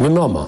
Me thonë,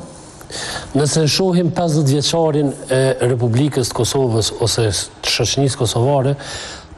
nëse e shohim 50 vjeçarin e Republikës të Kosovës ose të shoqënisë kosovare,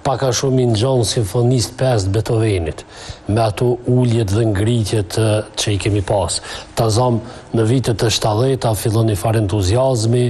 pak a shumë i ngjanë simfonisë të pestë të Beethovenit, me ato uljet dhe ngritjet që i kemi pas. Ta zamë në vitet e 70-a fillon një farë entuziazmi,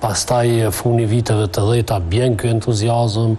Pastaj funi viteve tetëdhjeta bjen ky entuziazëm,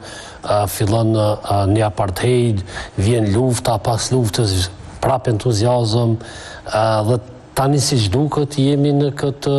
fillon një apartheid, vjen lufta, pas luftës prap entuziazëm dhe tani siç duket jemi në këtë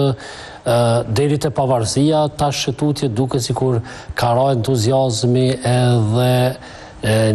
deri te pavarësia, tash që tutje duket sikur ka ra entuziazmi edhe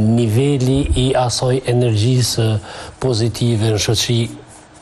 niveli i asaj energjisë pozitive në shoqëri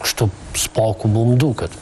Kështu së paku mu më duket.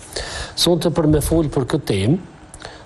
Sonte për me folë për këtë temë,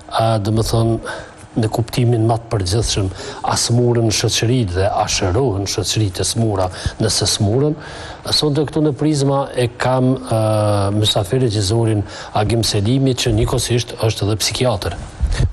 a, domethënë, në kuptimin më të përgjithshëm, a smuren shoqëritë dhe a shërohen shoqëritë e smura nëse smuren. Sonte këtu në Prizma e kam e, mysafir regjisorin Agim Selimi që njëkohësisht është edhe psikiatër.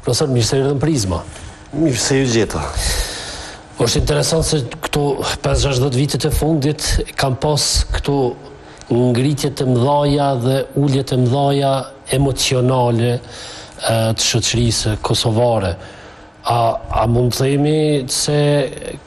Profesor, mirë se erdhe në Prizma. Mirë se ju gjeta. Është interesant se këto 5-60 vitet e fundit kemi pas këto ngritjet e mëdhaja dhe uljet e mëdhaja emocionale të shoqërisë kosovare. A, a mund të themi se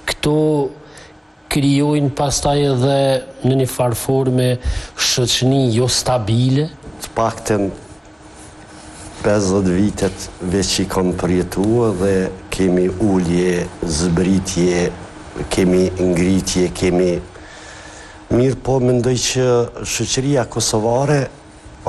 këto krijojnë pastaj edhe në një farë forme shoqëni jo stabile? Të pakten 50 vitet veç i kam përjetu dhe kemi ulje, zbritje, kemi ngritje, kemi Mirëpo mendoj që shoqëria kosovare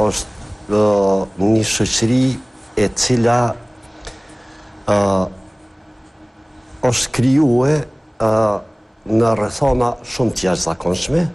është një shoqëri e cila është krijue në rrethana shumë të jashtëzakonshme.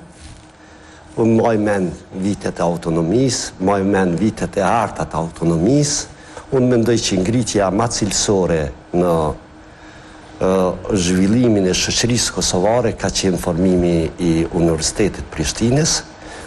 Unë maj men vitet e autonomisë, maj men vitet e arta të autonomisë. Unë mendoj që ngritja ma cilësore në zhvillimin e shoqërisë kosovare ka qenë formimi i Universitetit Prishtinës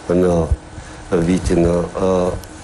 në vitin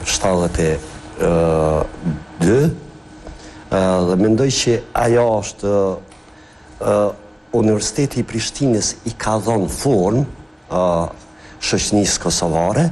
72 dhe mendoj që ajo është Universiteti i Prishtinës i ka dhënë formë shoqënisë kosovare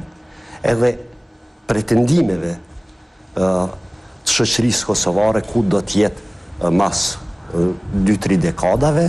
edhe pretendimeve të shoqërisë kosovare ku do të jetë mas dy tri dekadave,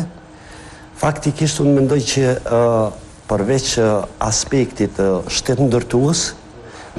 faktikisht unë mendoj që përveç aspektit shtetndërtues,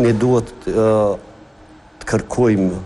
ne duhet të kërkojmë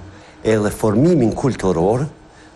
edhe formimin kulturor,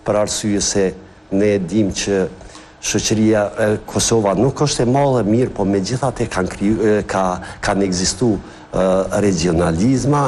për arsye se ne e dimë që shoqëria kosovare nuk është e madhe mirëpo megjithatë kanë kriju ka kanë ekzistu regjionalizma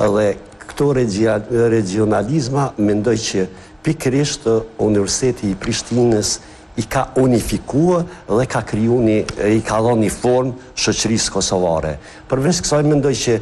dhe këto regjionalizma mendoj që pikërisht Universiteti i Prishtinës i ka unifikua dhe ka kriju një i ka dhënë një formë shoqërisë kosovare Përveç kësaj mendoj që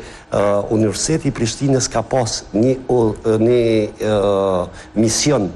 Universiteti i Prishtinës ka pas një një mision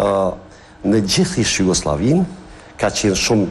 në gjithë ish Jugosllavinë, ka qenë shumë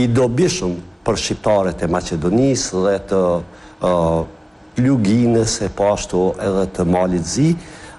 i dobishëm për shqiptarët e Maqedonisë dhe të Luginës e po ashtu edhe të Malit të Zi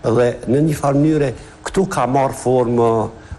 dhe në një farë mënyre këtu ka marrë formë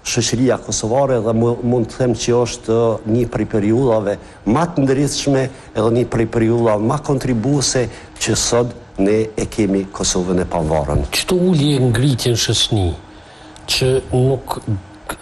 shoqëria kosovare dhe mund të them që është një prej periudhave ma të ndritshme edhe një prej periudhave ma kontribuese që sot ne e kemi Kosovën e pavarun. Çdo ulje e ngritje në shoqni që nuk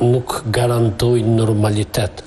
nuk garantojnë normalitet.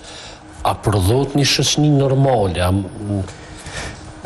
A prodhohet një shoqni normale?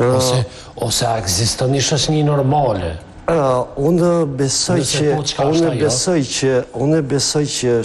Ose, ose a ekziston një shoqni normale? unë besoj që po, unë besoj që unë besoj që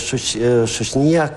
shoqnia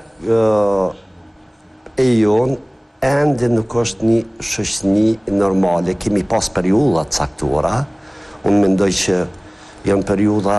e jonë Ende nuk është një shoqni normale, kemi pas periudha të caktuara, unë mendoj që janë periudha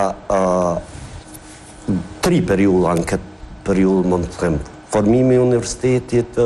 tri periudha në këtë periudhë mund të them, formimi i universitetit,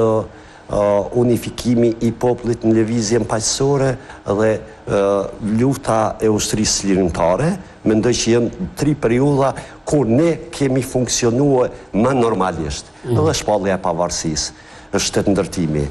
unifikimi i popullit në lëvizjen paqësore dhe lufta e ushtrisë çlirimtare, mendoj që janë tri periudha kur ne kemi funksionue më normalisht. Edhe shpallja e pavarësisë edhe shtetndërtimi.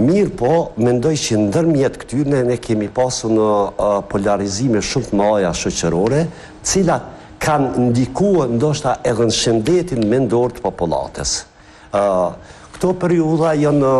Mirëpo, mendoj që ndërmjet këtyrne ne kemi pasur në polarizime shumë të mdhaja shoqërore, të cilat kanë ndikuar ndoshta edhe në shëndetin mendor të popullatës. Këto periudha janë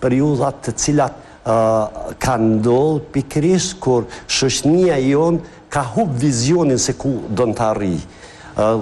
Periudhat të cilat kanë ndodhë pikërisht kur shoqnia jonë ka hup vizionin se ku don të arrijë.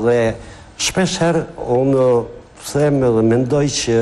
Dhe shpesh herë unë them edhe mendoj që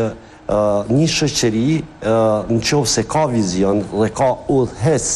një shoqëri në qoftë se ka vizion dhe ka udhëheqës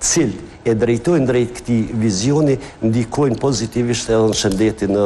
të cilët e drejtojnë drejt këtij vizioni ndikojnë pozitivisht edhe në shëndetin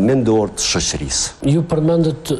mendor të shoqërisë. Ju përmendët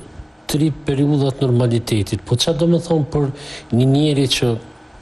tri periudha të normalitetit, po çka domethënë për një njeri që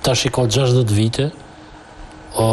tash i ka gjashtëdhjetë vite, o,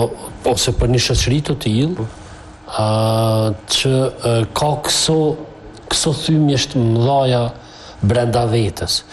ose për një shoqëri të tillë, a, që a, ka këso, këso thymjesh të mëdhaja brenda vetes,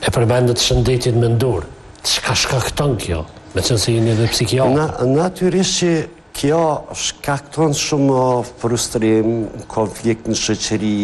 e përmendët shëndetin mendor, çka shkakton kjo, meqenëse jeni dhe psikiatër. Na, natyrisht që Kjo shkakton shumë frustrim, konflikt në shoqëri,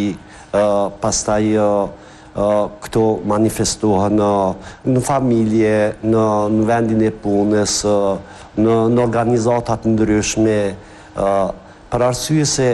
pastaj këto manifestohen në familje, në vendin e punës, në organizata të ndryshme, për arsye se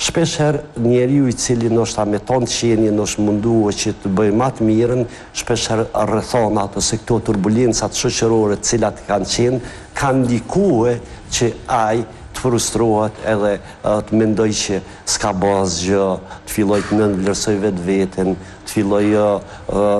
Shpeshherë njeriu i cili ndoshta me tanë qenien është munduar që të bëjë ma të mirën, shpeshherë rrethonat ose këto turbulencat shoqërore të cilat kanë qenë, kanë ndikue që ai të frustrohet edhe të mendojë që s'ka bo asgjë, të fillojë të nënvlerësojë vetveten, të fillojë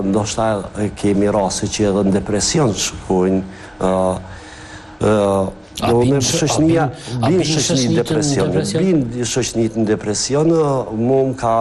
ndoshta kemi raste që edhe në depresion shkojnë, A bin shoqënitë në depresion? Bin shoqënitë në depresion, mu më ka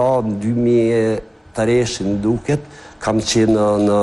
ra në 2003 më duket, kam qenë në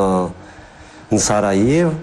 në Sarajevë,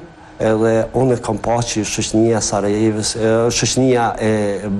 edhe unë e kam pa që shoqënia e Sarajevës, shoqënia e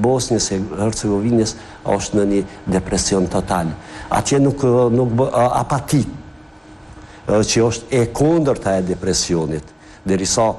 Bosnjës e Hercegovinës është në një depresion total. Atje nuk, nuk ka apati, që është e kundërta e depresionit, derisa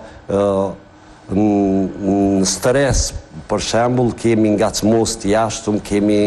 Në stres, për shembull, kemi ngacmues të jashtëm, kemi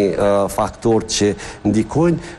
faktorë që ndikojnë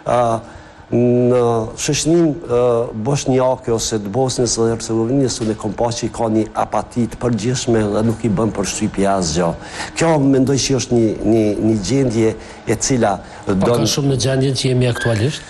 në shoqërinë boshnjake ose të Bosnjës dhe Hercegovinës, unë e kam pa që ka një apati të përgjithshme dhe nuk i bën përshtypje asgjë. Kjo mendoj që është një një një gjendje e cila Pak a shumë në gjendjen që jemi aktualisht?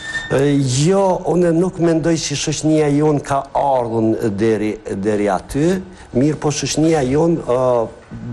Jo, unë nuk mendoj që shoqënia jonë ka ardhur deri deri aty, mirëpo shoqënia jonë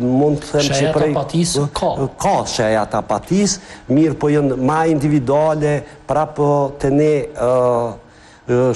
mund të them që Shenja të apatisë ka. Ka shenja të apatisë, mirëpo janë ma individuale, prapë te ne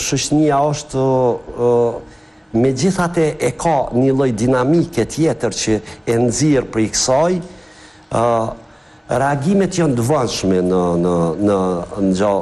shoqënia është megjithatë e ka një lloj dinamike tjetër që e nxjerr prej kësaj, Reagimet janë të vonshme në në në ngja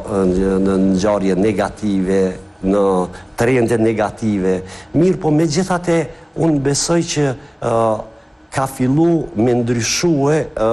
në ngjarje negative, në trende negative, mirëpo megjithatë unë besoj që ë ka fillu me ndryshue ë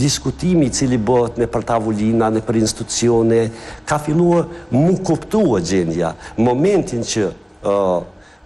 diskutimi i cili bëhet nëpër tavolina, nëpër institucione, ka fillue m'u kuptue gjendja, momentin që ë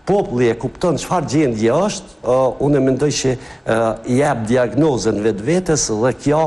Populli e kupton çfarë gjendje është, unë mendoj që i jep diagnozën vetvetes dhe kjo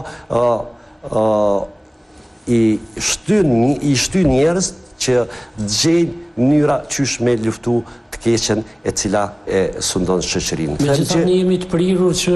i shtyn i shtyn njerëzit që të gjejnë mënyra qysh me luftu të keqen e cila e sundon shoqërinë. Meqë tani jemi të prirur që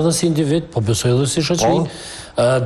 edhe si individ, po besoj edhe si shoqëri,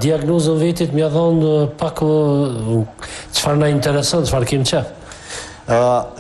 diagnozën vetit m'ia dhanë pak çfarë na intereson, çfarë kemi qejf.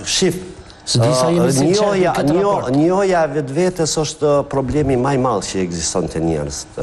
Shif, Njohja e vetvetes është problemi ma i madh që ekziston te njerëzit.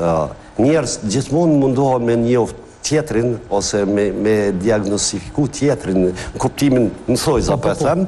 Njerëz gjithmonë mundohen me njoh tjetërin, ose me diagnostifiku tjetërin, në kuptimin në thonjëza po e them,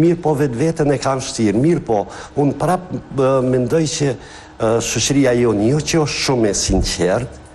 mirëpo vetveten e kanë shtirë. Mirëpo, unë prapë mendoj që shoqëria jonë, jo që është shumë e sinqertë,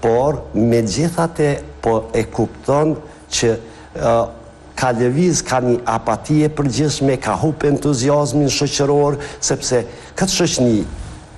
por megjithatë po e kupton që Ka lëviz ka një apati e përgjithshme ka hup entuziazmin shoqëror sepse këtë shoqni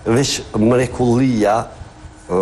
veç mrekullia ë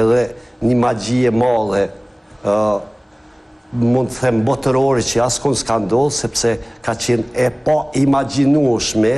edhe një magji e madhe ë mund të them botërore që askund ska ndodh sepse ka qenë e paimagjinueshme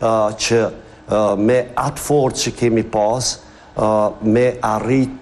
që me atë forcë që kemi pas me arrit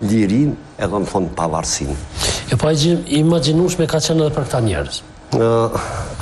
lirinë edhe në fund pavarësinë. E paimagjinueshme ka qenë edhe për këta njerëz. Ë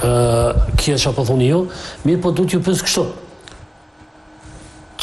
ë kjo që po thoni ju, mirëpo du t'ju pyes kështu.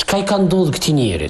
Çka i ka ndodh këtij njeri?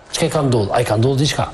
Çka i ka ndodh? A i ka ndodh diçka?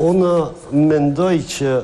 Unë mendoj që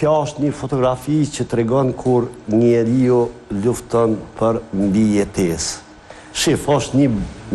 kjo është një fotografi që tregon kur njeriu lufton për mbijetesë. Shif, është një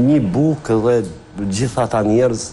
një bukë dhe gjithë ata njerëz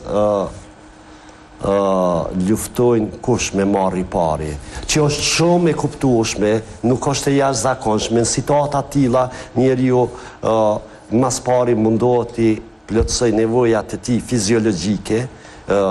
luftojnë kush me marrë i pari. Që është shumë e kuptueshme, nuk është e jashtëzakonshme, në situata të tilla njeriu ma s'pari mundohet t'i plotësojë nevojat e tij fiziologjike, ë,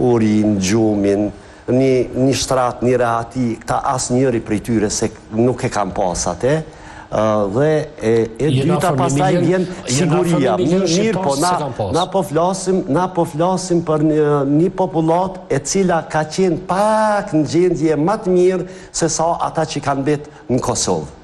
urinë, gjumin, një, një shtrat, një rehati, këta asnjëri prej tyre s'e nuk e kanë pas atë, ë, dhe e, e dyta pastaj vjen siguria, mi, mirëpo na, na po flasim, na po flasim për një, një popullatë e cila ka qenë pak në gjendje ma të mirë sesa ata që kanë mbetë në Kosovë.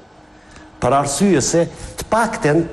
Për arsye se të pakten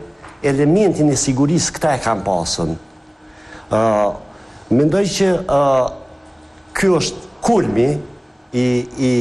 elementin e sigurisë këta e kanë pas. Ë mendoj që ë ky është kulmi i i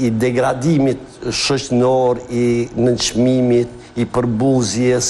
i degradimit shoqnor, i nënçmimit, i përbuzjes,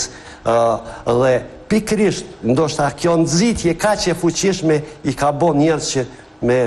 ë dhe pikërisht ndoshta kjo nxitje kaq e fuqishme i ka bo njerëz që me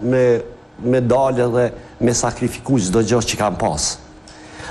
me me dalë edhe me sakrifiku çdo gjë që kanë pas.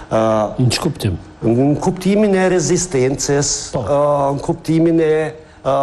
Ë në ç'kuptim? Në kuptimin e rezistencës, po. ë në kuptimin e ë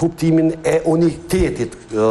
kuptimin e unitetit. ë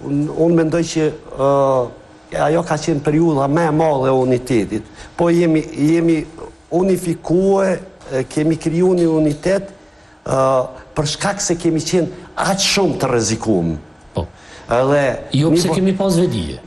unë mendoj që ë ajo ka qenë periudha më e madhe e unitetit. Po jemi jemi unifiku, kemi kriju një unitet Për shkak se kemi qenë aq shumë të rrezikum. Po. Edhe jo pse kemi pas vetëdije.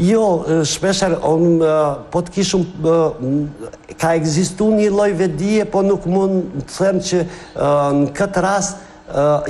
Jo, shpesh herë unë po të kishum ka ekzistu një lloj vetëdije, po nuk mund të them që në këtë rast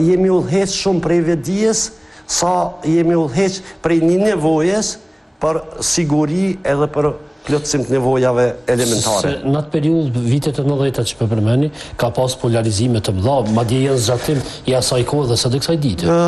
jemi udhëheqë shumë prej vetëdijes, sa jemi udhëheqë prej një nevojes, për siguri edhe për plotësim të nevojave elementare. Se në atë periudhë, vitet e nëntëdhjeta që po përmeni, ka pas polarizime të mëdha, madje janë zgjatim i asaj kohe dhe sot e kësaj dite.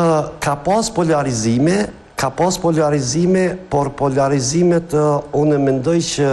Ka pas polarizime, ka pas polarizime, por polarizimet unë mendoj që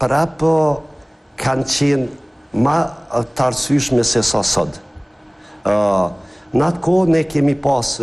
prapë kanë qenë ma të arsyshme se sa sot. Në atë kohë ne kemi pas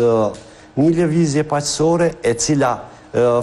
një lëvizje paqësore e cila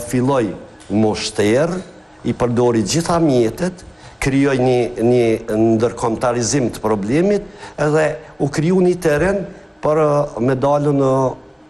filloi me u shterë, i përdori gjitha mjetet, krijoi një një ndërkombëtarizim të problemit dhe u kriju një teren për me dalë në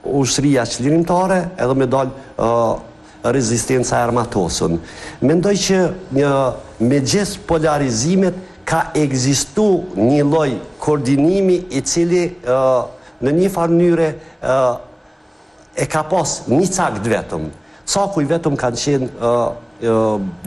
Ushtria Çlirimtare edhe me dalë Rezistenca e Armatosur. Mendoj që me gjithë polarizimet ka ekzistu një lloj koordinimi i cili në një farë mënyre e ka pas një cak të vetëm. Caku i vetëm kanë qenë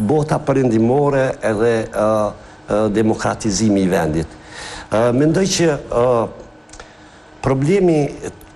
bota perëndimore edhe demokratizimi i vendit. Mendoj që Problemi,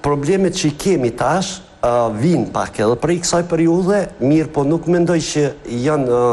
problemet që i kemi tash ë vijnë pak edhe prej kësaj periudhe, mirëpo nuk mendoj që janë ë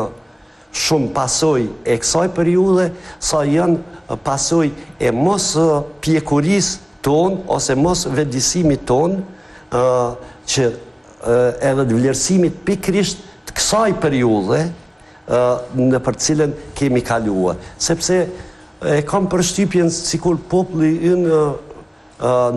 shumë pasojë e kësaj periudhe, sa janë pasojë e mospjekurisë tonë ose mosvetëdijësimit tonë ë që ë edhe të vlerësimit pikërisht të kësaj periudhe, nëpër të cilën kemi kaluar. Sepse e kam përshtypjen sikur populli ynë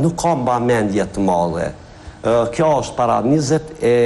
nuk ka mbamendje të madhe. Kjo është para njëzet e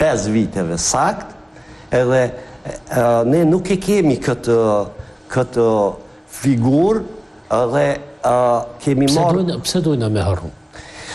pesë viteve saktë, edhe ne nuk e kemi këtë këtë figurë dhe kemi marrë. Pse dojnë me harru?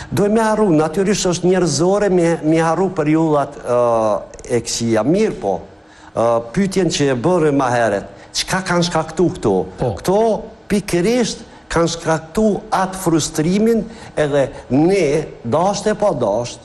Dojnë me harru, natyrisht është njerëzore me, me harru periudhat uh, e këqia. Mirëpo, uh, pytjen që e bëre ma heret, çka kanë shkaktu këto? Po. Këto pikërisht kanë shkaktu atë frustrimin edhe ne, dasht e pa dasht,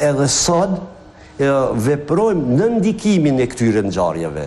edhe sot, veprojmë nën ndikimin e këtyre ngjarjeve.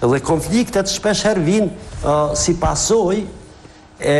Dhe konfliktet shpesh herë vijnë si pasojë e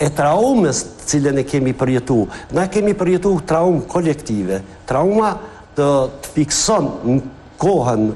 e traumës të cilën e kemi përjetu. Na kemi përjetu traumë kolektive. Trauma të, të fikson në kohën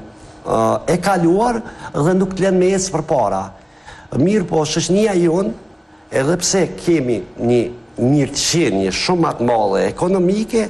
e kaluar dhe nuk të len me ecë përpara. Mirëpo, shoqnia jonë, edhe pse kemi një mirëqenie shumë ma të madhe ekonomike,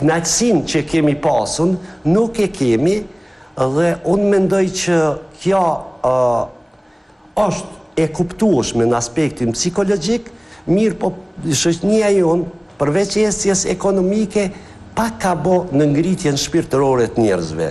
knaqësinë që kemi pasun, nuk e kemi dhe unë mendoj që kjo Është e kuptueshme në aspektin psikologjik, mirëpo shoqënia jonë, përveç ecjes ekonomike, pak ka bo në ngritjen shpirtërore të njerëzve.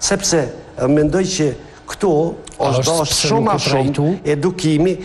Sepse mendoj që këtu është dashtë shumë ma shumë edukimi,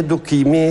edukimi,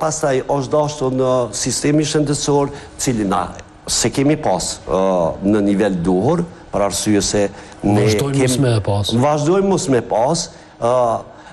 pastaj është dashtë në sistemin shëndetësor, të cilin a Se kemi pas në nivel duhur, për arsye se ne Vazhdojmë mos me e pas. Vazhdojmë mos me pas,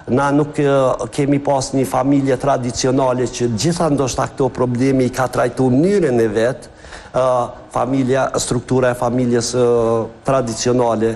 na nuk kemi pas një familje tradicionale që gjitha ndoshta këto probleme i ka trajtu mënyrën e vet, familja, struktura e familjes tradicionale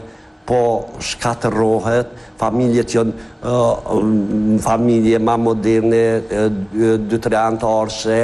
po shkatërrohet, familjet janë familje ma moderne, dy tre anëtarëshe,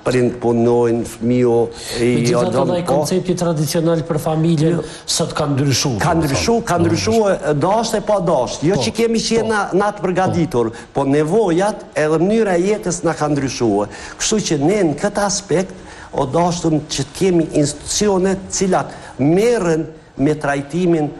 Prindt punojnë, fëmiu i jo lënë kohë. Megjithatë ai koncepti tradicional për familjen sot ka ndryshu. Ka ndryshu, ka ndryshu dashtë e pa dashtë. Jo që kemi qenë na të përgatitur, po nevojat edhe mënyra e jetës na ka ndryshue. Kështu që ne në këtë aspekt o dashtun që të kemi institucione të cilat merren me trajtimin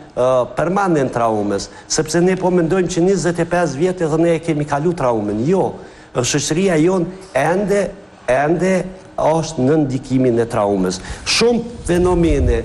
permanent traumës, sepse ne po mendojmë që njëzet e pesë vjet edhe ne e kemi kalu traumën. Jo, Shoqëria jonë ende ende është nën ndikimin e traumës. Shumë fenomene,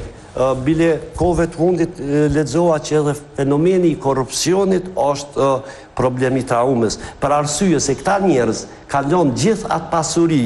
bile kohëve të fundit lexova që edhe fenomeni i korrupsionit është problem i traumës, për arsye se këta njerëz kanë lënë gjithë atë pasuri,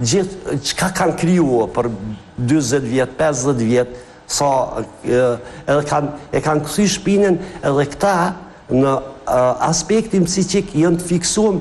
gjithë çka kanë krijuar për njëzet vjet, pesëdhjetë vjet, sa e kanë kthy shpinën edhe këta, Në aspektin psikik janë të fiksuem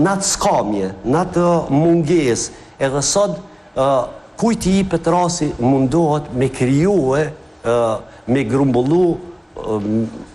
n'atë skamje, n'atë mungesë. Edhe sot kujt i ipet rasti mundohet me krijue, me grumbullu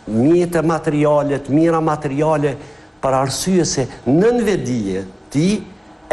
mjete materiale, të mira materiale për arsye se nën vetëdije tij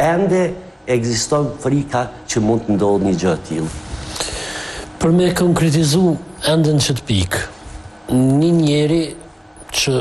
Ende ekziston frika që mund të ndodhë një gjë e tillë. Për me e konkretizu ende në qët pikë, një njeri që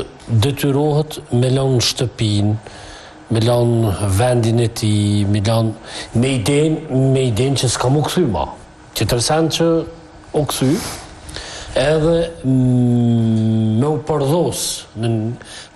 detyrohet me lanë shtëpinë, me lanë vendin e tij, me lanë, me idenë, me idenë që s'ka m'u kthy ma. Që tjetër sen që u kthy, edhe me u përdhos në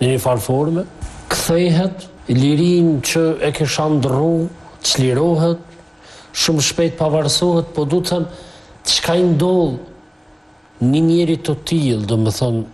një farë forme, kthehet lirinë që e kish andrru, çlirohet, shumë shpejt pavarësohet, po du të them, çka i ndodh një njeri të tillë, domethënë,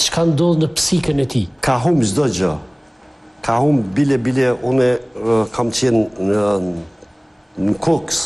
çka ndodh në psikën e tij. Ka humb çdo gjë, ka humb bile, bile, unë kam qenë në Në Kukës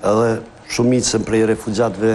edhe shumicën prej refugjatëve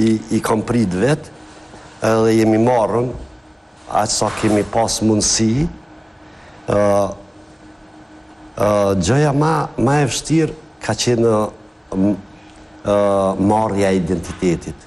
i kam prit vet edhe jemi marrë në aq sa kemi pas mundësi. Gjëja ma e vështirë ka qenë marrja e identitetit.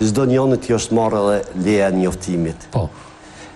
Çdo njanit i është marrë edhe letërnjoftimi. Po.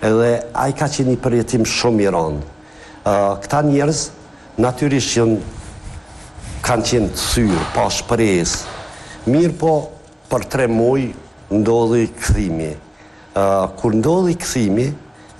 Edhe ai ka qenë një përjetim shumë i rëndë. Këta njerëz natyrisht që kanë qenë të thyrë, pa shpresë. Mirëpo për tre muaj ndodhi kthimi. Kur ndodhi kthimi,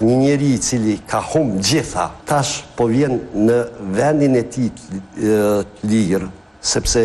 një njeri i cili ka humb gjitha, tash po vjen në vendin e tij të lirë, sepse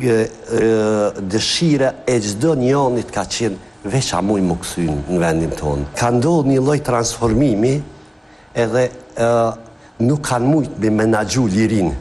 Dëshira e çdo njanit ka qenë veç a mujmë m'u kthy në vendin tonë. Ka ndodh një lloj transformimi edhe nuk kanë mujtë me e menaxhu lirinë.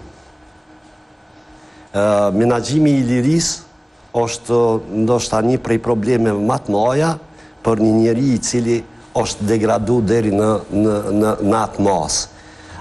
Menaxhimi i lirisë është ndoshta një prej problemeve ma të mdhaja për një njeri i cili është degradu deri në atë masë.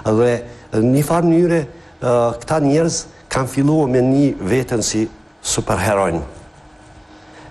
Dhe në një farë mënyre Këta njerëz kanë fillu me ni veten si superheroj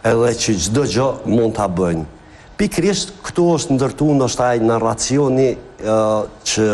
edhe që çdo gjë mund ta bëjnë. Pikërisht këtu është ndërtu ndoshta ai narracioni që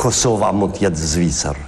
Kosova mund të jetë Zvicër.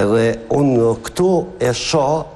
Edhe unë këtu e shoh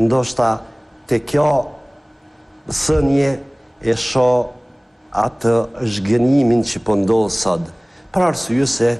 ndoshta te kjo thënie e shoh atë zhgënjimin që po ndodh sot, për arsye se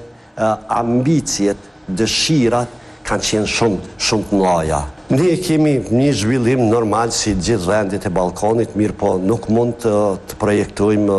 ambiciet, dëshirat kanë qenë shumë, shumë të mdhaja. Ne kemi një zhvillim normal si gjithë vendet e Ballkanit, mirëpo nuk mund të projektojmë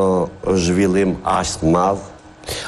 zhvillim aq të madh.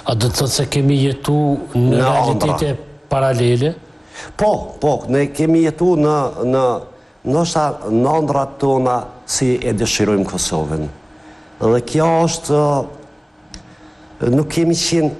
A do të thotë se kemi jetu në realitete paralele? Po, po, ne kemi jetu në, në. Ndoshta në andrrat tona si e dëshirojmë Kosovën. Dhe kjo është nuk kemi qenë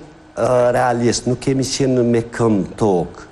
realistë, nuk kemi qenë me këmbë në tokë.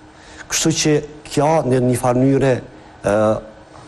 Kështu që kjo në një farë mënyre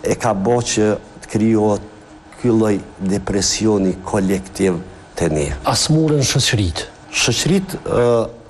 e ka bo që të krijohet ky lloj depresioni kolektiv te ne. A smuren shoqëritë? Shoqëritë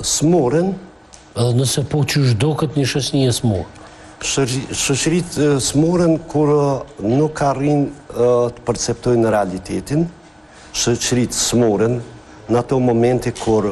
smuren. Edhe nëse po qysh duket një shoqni e smurë. Shoqërit smuren kur nuk arrin të perceptojnë realitetin, shoqërit smuren në ato momente kur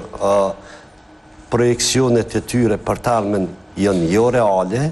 projeksionet e tyre për të ardhmen janë jo reale,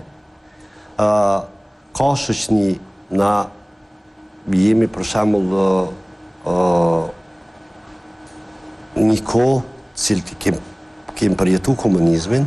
Ka shoqni na jemi për shembull ë një kohë të cilët e kem kem përjetu komunizmin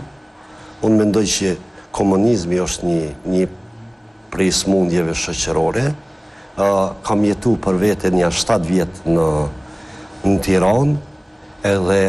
unë mendoj që komunizmi është një një prej smundjeve shoqërore ë kam jetu për vete nja shtatë vjet në Tiranë Edhe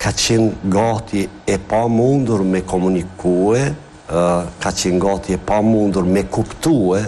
ka qenë gati e pamundur me komunikue, ka qenë gati e pamundur me kuptue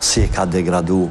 si e ka degradu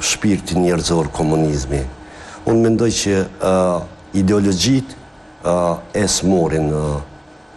shpirtin njerëzor komunizmi. Unë mendoj që ideologjitë e smurin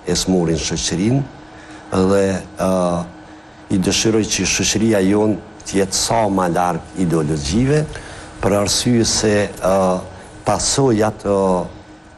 e smurin shoqërinë dhe i dëshiroj që shoqëria jonë të jetë sa ma larg ideologjive për arsye se pasojat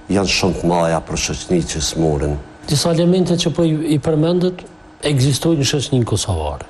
janë shumë të mëdha për shoqni që smurin. Disa elemente që po i përmendët, Ekzistojnë në shoqninë kosovare.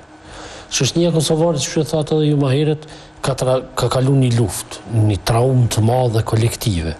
Shoqnia kosovare, siç e thatë edhe ju më herët, ka tra, ka kalu një luftë, një traumë të madhe kolektive,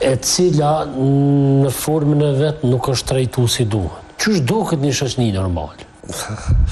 e cila në formën e vet nuk është trajtu si duhet. Qysh duket një shoqni normale?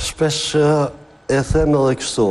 Shpesh e them edhe kështu.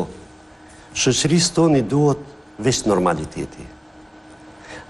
Shoqërisë tonë i duhet veç normaliteti.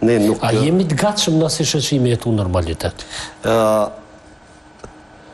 Ne nuk... A jemi të gatshëm na si shoqëri me jetu në normalitet? Ë,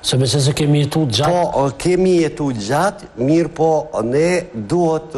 Se me se se kemi jetu gjatë... Po, kemi jetu gjatë, mirëpo, ne duhet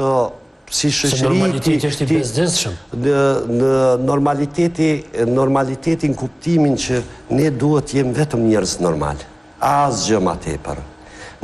si shoqëri... Se normaliteti është i bezdeshëm. Në normaliteti, normaliteti në kuptimin që ne duhet të jem vetëm njerëz normal. Asgjë ma tepër.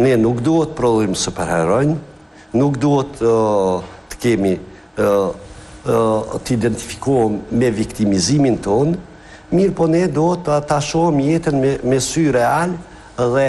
Ne nuk duhet prodhojmë superheronj, Nuk duhet të kemi të identifikohemi me viktimizimin tonë, mirëpo ne duhet ta shohim jetën me sy real dhe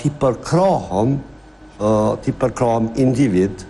t'i përkrahim t'i përkrahim individ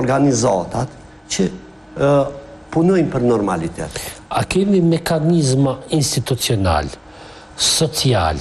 organizatat që punojnë për normalitet. A kemi mekanizma institucional, social,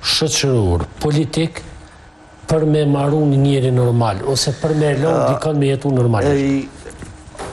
shoqëror, politik Për me mbaru një njeri normal, ose për me e lon ah, dikën me jetu normalisht?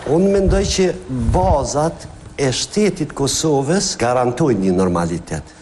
Unë mendoj që bazat e shtetit të Kosovës garantojnë një normalitet.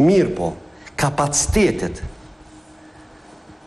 Mirëpo, kapacitetet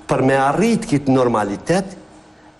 për me arrit këtë normalitet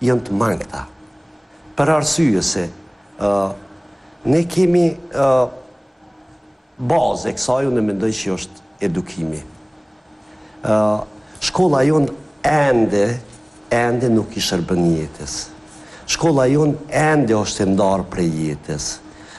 janë të mangëta. Për arsye se ne kemi Bazë e kësaj unë mendoj që është edukimi. Ë shkolla jonë ende ende nuk i shërben jetës. Shkolla jonë ende është e ndarë prej jetës.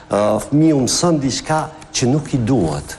Ë fëmiu mëson diçka që nuk i duhet.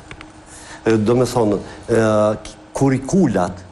Domethonë, kurikulat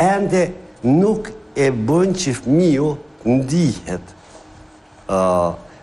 ende nuk e bëjnë që fëmiu të ndihet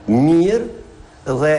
mirë dhe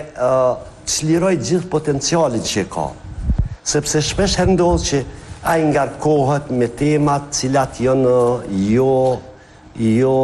çlirojë gjithë potencialin që ka. Sepse shpesh herë ndodh që ai ngarkohet me tema të cilat janë jo jo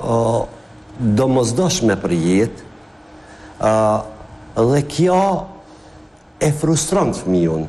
të domosdoshme për jetë dhe kjo e frustron fëmiun.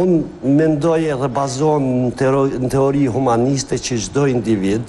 Unë mendoj edhe bazohem në teori humaniste që çdo individ,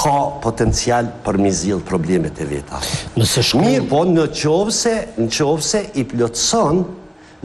ka potencial për me i zgjidh problemet e veta. Nëse shkon... Mirëpo, në qoftë se, në qoftë se i plotëson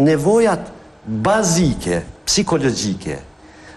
nevojat bazike, psikologjike.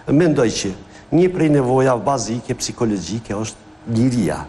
Mendoj që një prej nevojave bazike, psikologjike, është liria.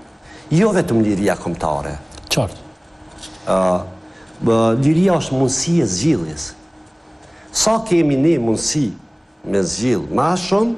Jo vetëm liria kombtare. Qartë. Liria është mundësi e zgjidhjes. Sa kemi ne mundësi me zgjedh ma shumë,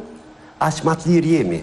aq ma të lirë jemi.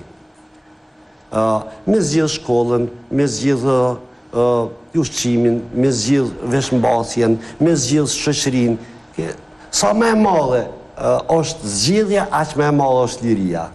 Me zgjedh shkollën, me zgjedh ushqimin, me zgjedh veshmbathjen, me zgjedh shoqërinë. Sa ma e madhe është zgjedhja, aq ma e madhe është liria.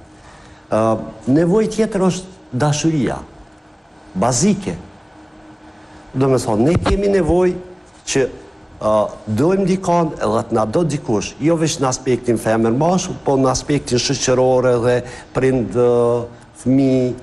Nevojë tjetër është dashuria. Bazike. Domethënë, ne kemi nevojë që ta dojmë dikon edhe të na do dikush, jo veç në aspektin femër mashkull, po në aspektin shoqëror edhe prind fëmijë.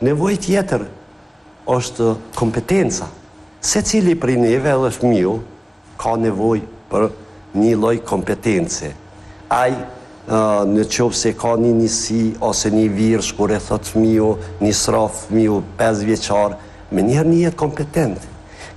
Nevojë tjetër është kompetenca. Secili prej neve edhe fëmiu, ka nevojë për një lloj kompetence. Ai, në qoftë se ka një njësi ose një vjershë, kur e thotë fëmiu, një strofë fëmiu pesë vjeçar, menjëherë ndihet kompetent.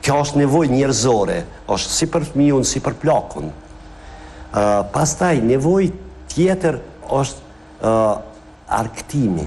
Kjo është nevojë njerëzore, është si për fëmiun, si për plakun. Pastaj, nevojë tjetër është argëtimi.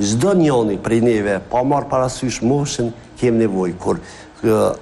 Çdo njoni prej neve pa marrë parasysh moshën kemi nevojë kur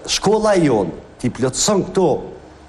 shkolla e jonë t'i plotëson këto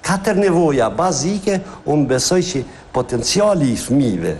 katër nevoja bazike unë besoj që potenciali i fëmijëve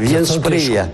vjen në shprehje.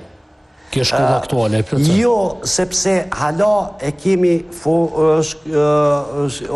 Kjo shkolla aktuale e plotëson? Jo, sepse hala e kemi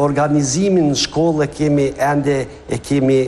organizimin në shkollë e kemi ende e kemi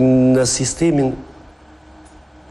Në sistemin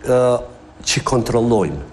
që kontrollojmë.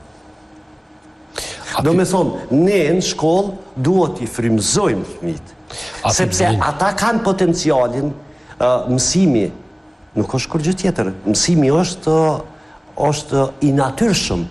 Domethonë, ne në shkollë duhet t'i frymëzojmë fmijtë. Sepse ata kanë potencialin, mësimi. Nuk është kur gjë tjetër. Mësimi është është i natyrshëm.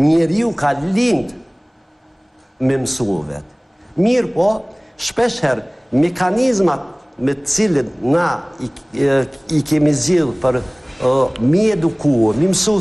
Njeriu ka lind me mësu vetë. Mirëpo, shpeshherë mekanizmat me të cilët na i kemi zgjidhë për m'i eduku, m'i mësu,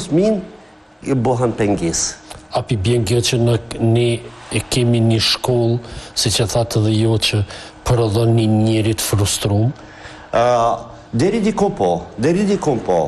u bohen pengesë. A po i bjen kjo që në ne e kemi një shkollë, siç e thatë dhe ju që prodhon një njeri të frustrum? Ë, deri diku po, deri diku po.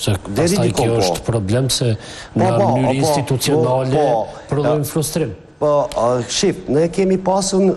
Se pastaj kjo është problem se në mënyrë institucionale prodhojmë frustrim. Po, shif, ne kemi pasur,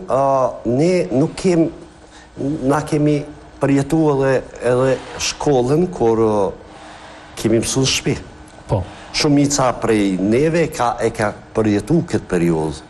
ne nuk kem, na kemi përjetu edhe, edhe shkollën kur kemi mësu n'shpi. Po. Shumica prej neve ka, e ka përjetu këtë periudhë.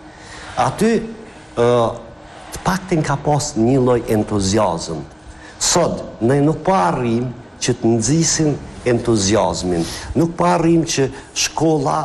Aty, të paktën ka pas një lloj entuziazëm. Sot, ne nuk po arrijmë që të nxisim entuziazmin. Nuk po arrijmë që shkolla,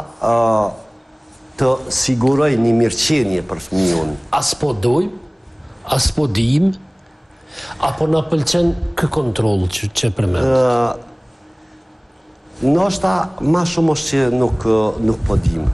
të sigurojë një mirëqenie për fëmijën. A s'po dojmë, a s'po dijmë, apo na pëlqen ky kontroll që që përmend? Ë ndoshta më shumë është që nuk nuk po dijmë.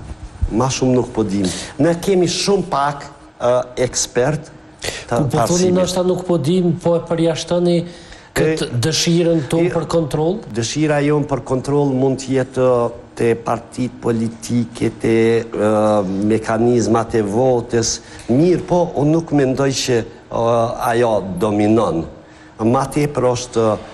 Më shumë nuk po dijmë. Ne kemi shumë pak ekspert Kur po thoni ndoshta nuk po dimë, po e përjashtoni këtë dëshirën tonë për kontroll? Dëshira jonë për kontroll mund të jetë te partitë politike, te mekanizmat e votës, mirëpo unë nuk mendoj që ajo dominon. Ma tepër është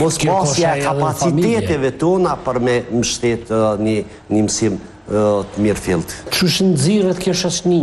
mospasja e kapaciteteve tona për me mështetë një mësim të mirëfilltë. Qysh nxirret kjo shoqni?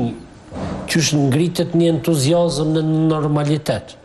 Qysh ngritet një entuziazëm në normalitet?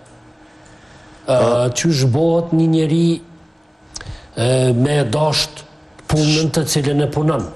Qysh bohet një njeri me e dashtë punën të cilën e punon?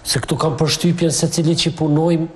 Se këtu kam përshtypjen secili që punojmë,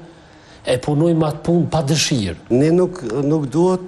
e punojmë atë punë pa dëshirë. Ne nuk, nuk duhet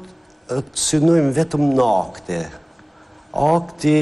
të synojmë vetëm në akte. Akti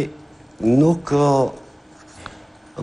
nuk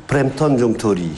Premton lumturi.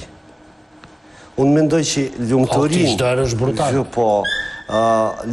Unë mendoj që lumturinë... Opsioni tjetër është brutal. Jo, po,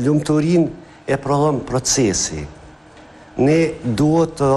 lumturinë e prodhon procesi. Ne duhet të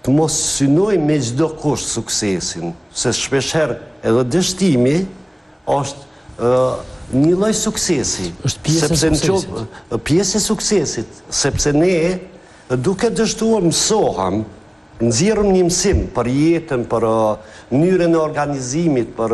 të mos synojmë me çdo kusht suksesin, se shpeshherë edhe dështimi është një lloj suksesi. është pjesë e suksesit. Pjesë e suksesit, sepse ne duke dështuar mësohem, Nxjerrim një mësim për jetën, për mënyrën e organizimit, për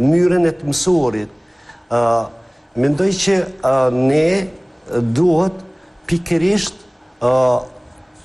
mënyrën e të mësuarit. Mendoj që ne duhet pikërisht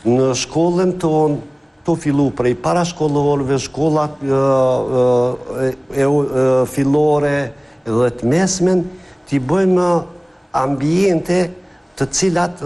në shkollën tonë tu fillu prej parashkollorëve, shkollat fillore dhe të mesmen, t'i bëjmë ambiente të cilat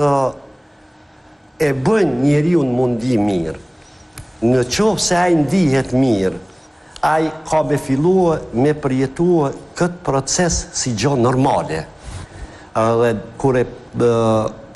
E bëjnë njeriun m'u ndi mirë. Në qoftë se ai ndihet mirë, ai ka me fillue me përjetue këtë proces si gjë normale. Dhe kur e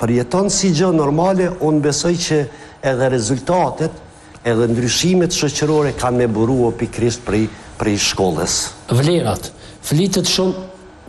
përjeton si gjë normale, unë besoj që edhe rezultatet, edhe ndryshimet shoqërore kanë me burue pikërisht prej prej shkollës. Vlerat. Flitet shumë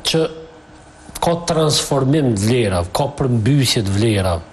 që. Ka transformim të vlerave, ka përmbysje të vlerave.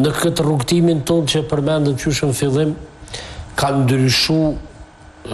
Në këtë rrugëtimin tonë që e përmendëm qysh në fillim, kanë ndryshu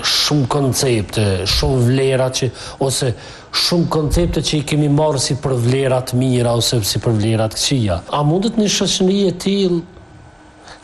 shumë koncepte, shumë vlera që, ose shumë koncepte që i kemi marrë si për vlera të mira ose si për vlera të këqija. A mundet një shoqëri e tillë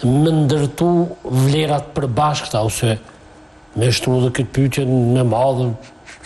me ndërtu vlera të përbashkëta ose Me shtru dhe këtë pyetje më të madhe,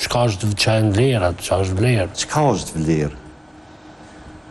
çka është çka janë vlerat, çka është vlerë? Çka është vlerë?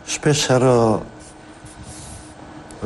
Shpesh herë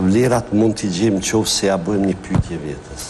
vlerat mund t'i gjejmë në qoftë se ia bëjmë një pyetje vetes.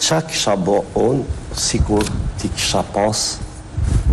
Çka kisha bë unë sikur t'i kisha pas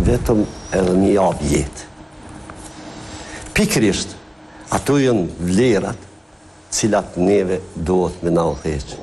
vetëm edhe një javë jetë? Pikërisht ato janë vlerat cilat neve duhet me na udhëheq.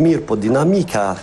Mirëpo dinamika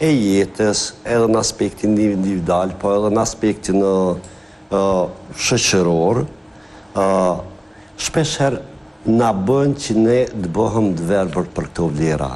e jetës, edhe në aspektin individual, po edhe në aspektin shoqëror, shpesh herë na bën që ne të bëhem të verbër për këto vlera.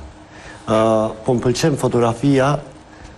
Po më pëlqen fotografia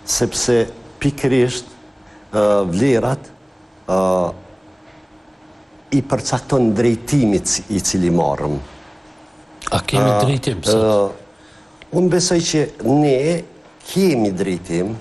sepse pikërisht vlerat i përcakton drejtimin i cili marrëm. A kemi drejtim sot? Unë besoj që ne kemi drejtim,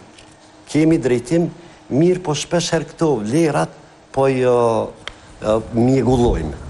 kemi drejtim, mirëpo shpesh herë këto vlerat po i mjegullojmë.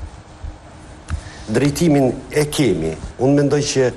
Drejtimin e kemi. Unë mendoj që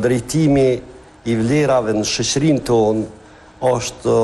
drejtimi i vlerave në shoqërinë tonë, është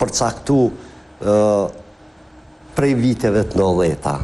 përcaktu prej viteve të nëntëdhjeta.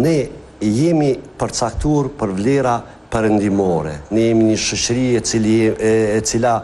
Ne jemi përcaktu për vlera perëndimore. Ne jemi një shoqëri e cila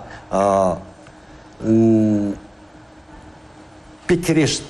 pikërisht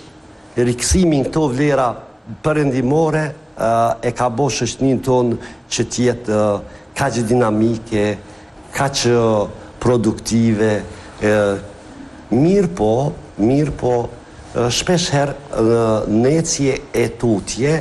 rikthimi n'këto vlera perëndimore e ka bo shoqërinë tonë që të jetë kaq dinamike, Kaq produktive, mirëpo, mirëpo, shpesh herë në ecje e tutje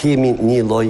kemi një lloj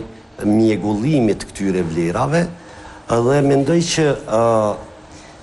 mjegullimi të këtyre vlerave dhe mendoj që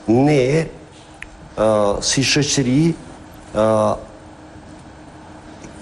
ne si shoqëri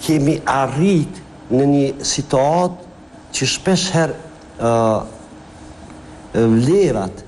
kemi arritë në një situatë që shpesh herë ë vlerat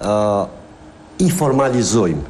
ë i formalizojmë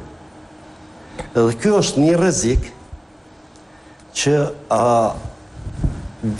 dhe kjo është një rrezik që ë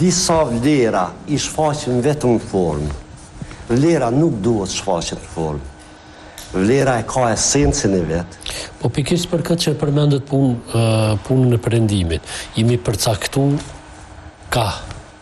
disa vlera i shfaqim vetëm në formë vlera nuk duhet shfaqet në formë vlera e ka esencën e vet po pikërisht për këtë që e përmendët punë punën e perëndimit jemi përcaktuar ka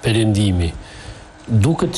Perëndimi. Duket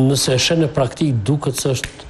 nëse e sheh në praktikë duket se është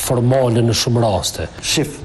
formale në shumë raste. Shif,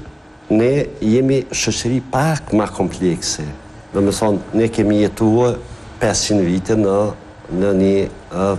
ne jemi shoqëri pak ma komplekse, domethënë ne kemi jetue pesëqind vite në në një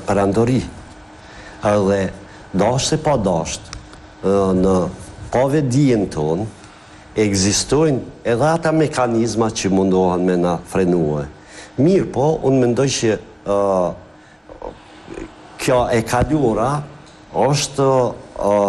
perandori. Edhe dashtë e pa dashtë, në pavetëdijen tonë, Ekzistojnë edhe ata mekanizma që mundohen me na frenue. Mirëpo, unë mendoj që kjo e kaluara është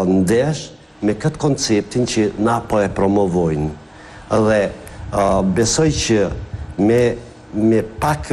ndesh me këtë konceptin që na po e promovojmë. Dhe besoj që me me pak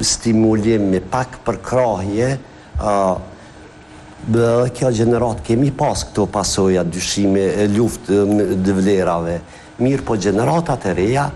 stimulim, me pak përkrahje, Dhe kjo gjeneratë, kemi pas këto pasoja dyshime e luftë të vlerave mirëpo gjeneratat e reja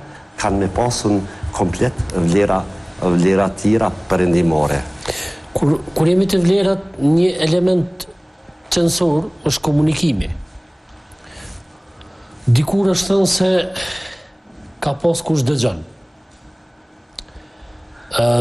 kanë me pasun komplet vlera vlera tjera perëndimore. Kur kur jemi te vlerat një element qenësor është komunikimi. Dikur është thënë se ka pas kush dëgjon.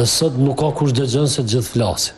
Sot nuk ka kush dëgjon se të gjithë flasin.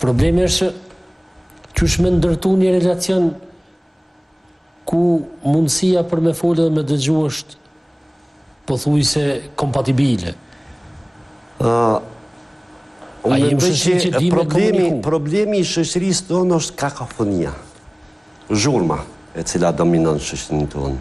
Problemi është që qysh me ndërtu një relacion ku mundësia për me folë dhe me dëgju është pothuajse kompatibile. Uh, A jem shoqëri që di me komuniku? Problemi i shoqërisë tonë është kakofonia. Zhurma e cila dominon shoqërinë tonë.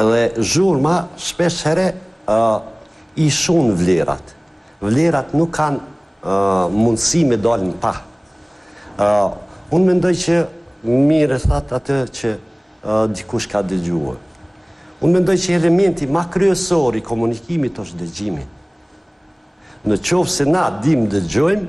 Dhe zhurma shpeshherë uh, i shun vlerat. Vlerat nuk kanë mundësi me dalë në pah. Unë mendoj që mirë e thatë atë që dikush ka dëgjuar. Unë mendoj që elementi ma kryesor i komunikimit është dëgjimi. Në qoftë se na dimë të dëgjojmë,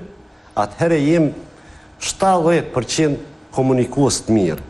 atëherë jem 70% komunikues të mirë.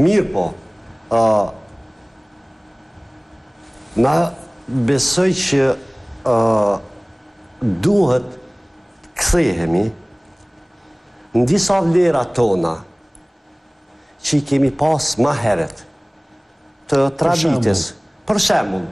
Mirëpo, Na besoj që duhet të kthehemi në disa vlera tona që i kemi pas ma heret të traditës. Për shembull,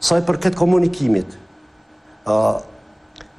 sa i përket komunikimit,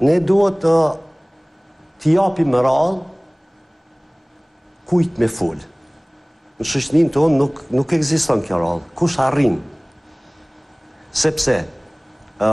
ne duhet t'i japim radhë kujt me fol. Në shoqërinë tonë nuk nuk ekziston kjo radhë. Kush arrin? Sepse ë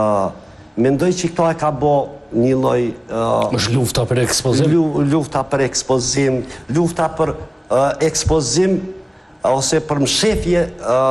mendoj që këta e ka bo një lloj ë është lufta për ekspozim. Lufta për ekspozim, lufta për ë ekspozim ose për mshefje ë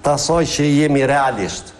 të asaj që jemi realisht.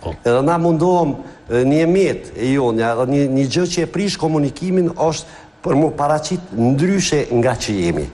Po. Edhe na mundohem një e metë e jona, edhe një, një gjë që e prish komunikimin është për m'u paraqit ndryshe nga që jemi.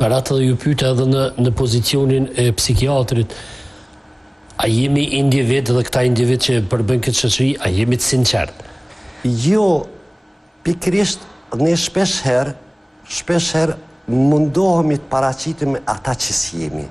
Për atë dhe ju pyta edhe në, në pozicionin e psikiatrit, a jemi individë dhe këta individë që përbëjnë këtë shoqëri, a jemi të sinqertë? Jo, pikërisht ne shpeshherë, shpeshherë mundohemi të paraqitemi ata që s'jemi.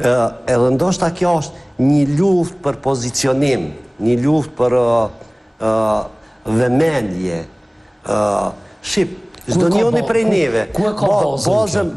Edhe ndoshta kjo është një luftë për pozicionim, një luftë për vëmendje. Shif, çdo njëri prej neve,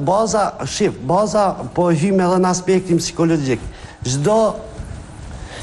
boza, shif, boza, po hyjmë edhe në aspektin psikologjik. Çdo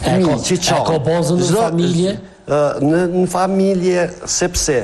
një që ça e ka bazën në familje? Në familje, sepse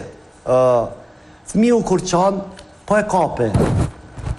Fëmiu kur qan, po e kape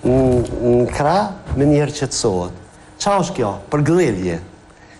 në krah, menjëherë qetësohet. Ça është kjo? Përgdhelje.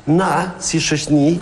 Na, si shoqni,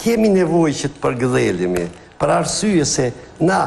kemi nevojë që të përgdhelemi, për arsye se na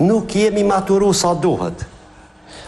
nuk jemi maturu sa duhet.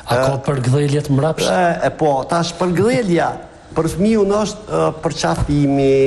A ka përgdhelje të mrapsht? E po, tash përgdhelja për fëmijën është përqafimi,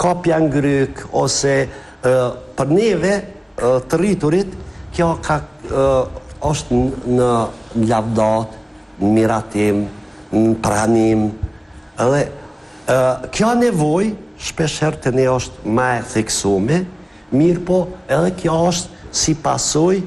kapja n'grykë ose për neve të rriturit kjo ka është në lavdat, në miratim, në pranim dhe kjo nevojë shpeshherë te ne është ma e theksume Mirëpo edhe kjo është si pasojë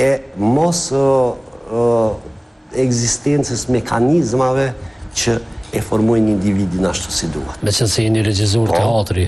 e mosekzistencës mekanizmave që e formojnë individin ashtu si duhet. Meqenëse jeni regjizor teatri,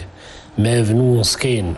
me e vënu në skenë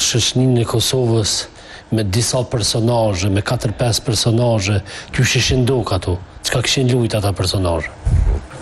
shoqninë e Kosovës me disa personazhe, me katër pesë personazhe, qysh ishin dukë ato, çka kishin lujtë ata personazhe?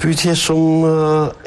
Pyetje shumë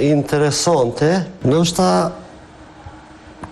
interesante. Ndoshta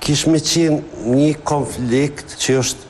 Kish me qenë nji konflikt që është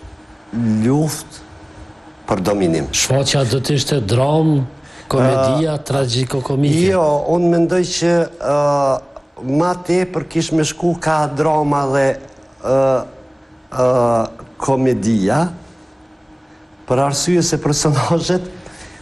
luftë për dominim. Shfaqja do të ishte dramë, komedi a tragjikomedi? Jo, unë mendoj që ma tepër kish me shku ka drama dhe komedia, Për arsye se personazhet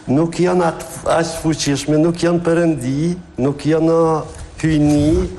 nuk janë aq të fuqishme, nuk janë perëndi, nuk janë hyjni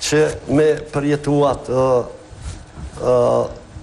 që me përjetu atë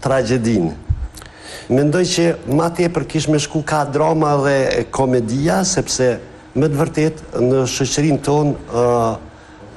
tragjedinë. Mendoj që ma tepër kish me shku ka drama dhe komedia, sepse me të vërtetë në shoqërinë tonë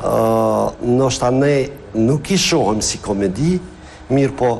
ndoshta ne nuk i shohim si komedi, mirëpo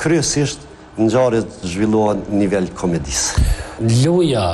kryesisht Ngjarjet zhvillohen n'nivel komedisë. Loja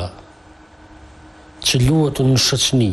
që luhet në shoqni.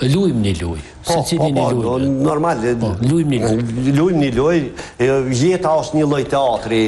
Lujm ni loj. Po, po, po, po, normal. Po, lujm ni loj. Lujm ni loj. Jeta është një lloj teatri.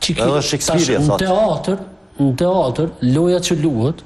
Çikë. Edhe Shekspiri e thotë. Në teatër, Në teatër, loja që luhet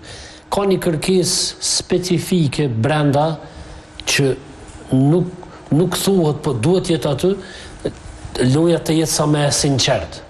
ka një kërkesë specifike brenda që nuk nuk thuhet, po duhet të jetë aty, loja të jetë sa më e sinqertë.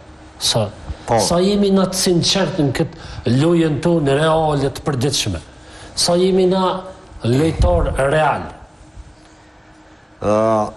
Sa po. sa jemi na të sinqertë në këtë lojën tonë reale të përditshme. Sa jemi na lojtar real.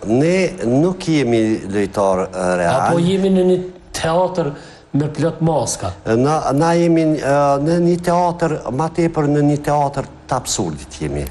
Ne nuk jemi lojtarë realë. Apo jemi në një teatër me plot maska? Na jemi në një teatër, ma tepër në një teatër të absurdit jemi.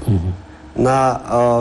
Na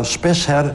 shpesh herë,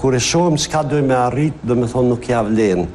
kur e shohim çka dojmë me arrit, domethonë nuk ja vlen.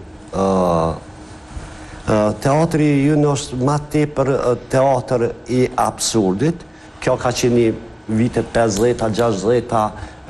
Teatri ynë është ma tepër teatër i absurdit. Kjo ka qenë një vitet pesëdhjeta, gjashtëdhjeta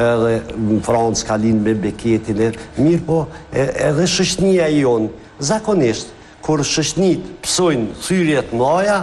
edhe në Francë ka lind me Beketin, mirëpo edhe shoqnia jonë, zakonisht kur shoqnitë pësojnë thyrje të mëdha,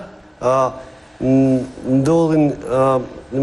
ndodhin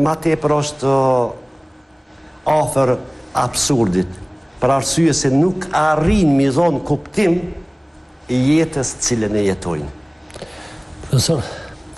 më tepër është afër absurdit, për arsye se nuk arrijnë m'i dhonë kuptim jetës të cilën e jetojnë. Profesor,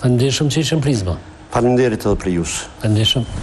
faleminderit shumë që ishe në Prizma. Faleminderit edhe për ju. Faleminderit shumë.